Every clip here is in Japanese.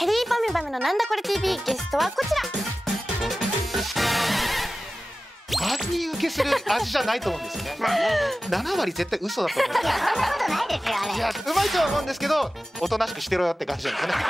キャリーパミパミのなんだこれ TV ゲストはこちら。万人受けする味じゃないと思うんですよね。7割絶対嘘だと思う。そんなことないですよあれ。いやうまいとは思うんですけどおとなしくしてろよって感じなんですかね。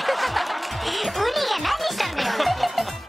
ウニが何したんだよ。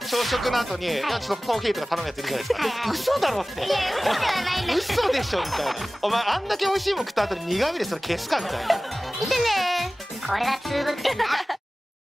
朝食の後に、い。ちょっとコーヒーとか頼むやついるじゃないですか、はいはい。嘘だろって。いや嘘ではないんだ嘘でしょみたいな。お前あんだけ美味しいもん食った後に苦味でそれ消すかみたいな。見てねこれはつぶってんな。